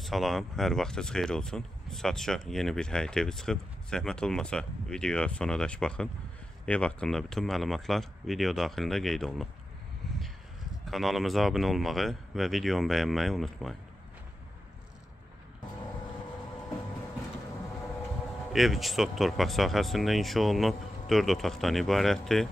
Salam, hər vaxtınız xeyir olsun. Satışa yeni bir həyət evi çıxıb. Zəhmət olmasa videoya sonadək baxın. Ev haqqında bütün məlumatlar video daxilində qeyd olunub. Kanalımıza abunə olmağı və videonu bəyənməyi unutmayın. Ev 2 sot torpaq sahəsində inşa olunub. 4 otaqdan ibarətdir.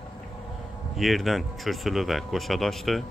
Yerdən kürsülü və qoşadaşdır.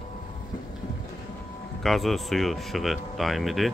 Qazı, suyu, işığı daimidir.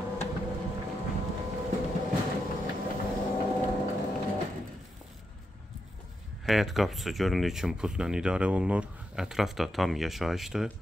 Həyət qapısı göründüyü kimi putla idarə olunur. Ətraf da tam yaşayışdır.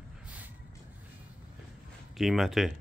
Qiyməti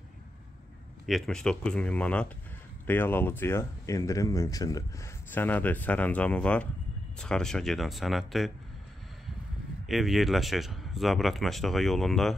79 min manat. Real alıcıya endirim mümkündür. Sənədi sərəncamı var. Çıxarışa gedən sənəddir. Ev yerləşir Zabrat Məşdağa yolunda.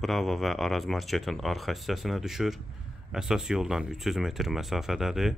Bravo və Araz Marketin arxa hissəsinə düşür. Əsas yoldan 300 metr məsafədədir.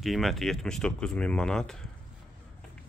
Qiyməti 79 min manat.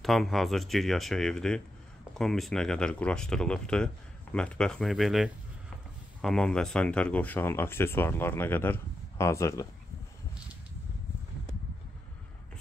Tam hazır giryaşa evdir. Kombisinə qədər quraşdırılıbdır. Mətbəx mebeli, hamam və sanitar qovşağın aksesuarlarına qədər hazırdır.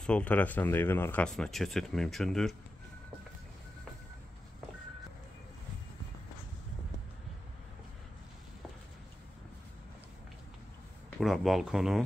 Sol tərəfdən də evin arxasına keçid mümkündür. Bura balkonu.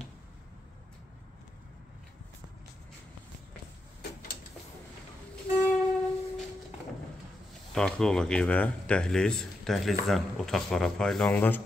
Daxil olaq evə, dəhliz, dəhlizdən otaqlara paylanılır.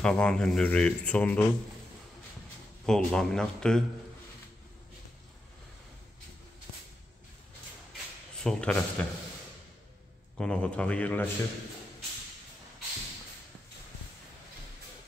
Tavan hündürlüyü 3 ondur. Pol laminatdır. Sol tərəfdə qonaq otağı yerləşir.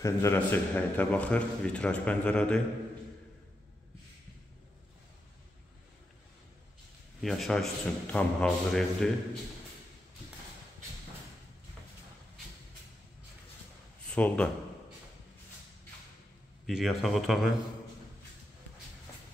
Pəncərəsi həyətə baxır, vitraj pəncərədir. Yaşayış üçün tam hazır evdir. Solda bir yataq otağı.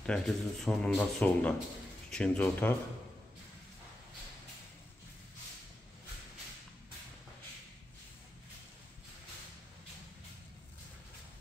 Dəhlizin sonunda solda ikinci otaq.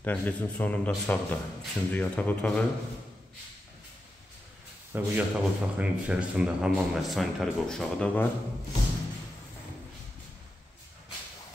Dəhlizin sonunda sağda üçüncü yataq otağı. Və bu yataq otağının içərisində hamam və sanitar qovşağı da var.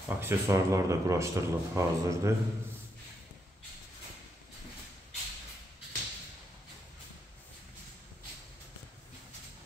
Aksesuarlar da quraşdırılıb hazırdır.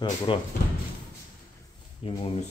Və bura ümumi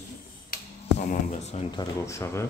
hamam və sanitar qovşağı.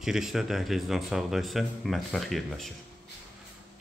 Girişdə dəhlizdən sağda isə mətbəx yerləşir.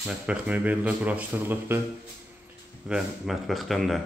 Mətbəx mebeli də quraşdırılıbdır və mətbəxdən də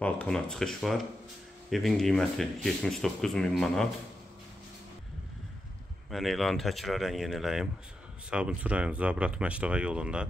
balkona çıxış var. Evin qiyməti 79 min manat. Mən elanı təkrarən yeniləyim. Sabunçu rayon Zabrat Məşdağa yolunda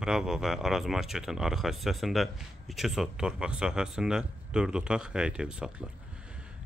Bravo və Araz Marketin arxa hissəsində 2 sot torpaq sahəsində 4 otaq həyət evi satılır.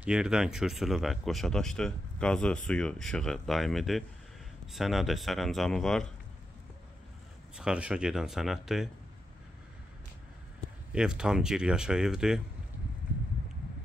Yerdən kürsülü və qoşadaşdır. Qazı, suyu, işığı daimidir. Sənədi sərəncamı var. Çıxarışa gedən sənəddir. Ev tam giryaşa evdir.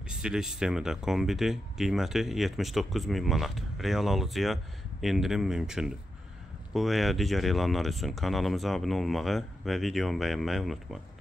İstilik sistemi də kombidir. Qiyməti 79 min manat. Real alıcıya endirim mümkündür. Bu və ya digər elanlar üçün kanalımıza abunə olmağı və videonu bəyənməyi unutmayın.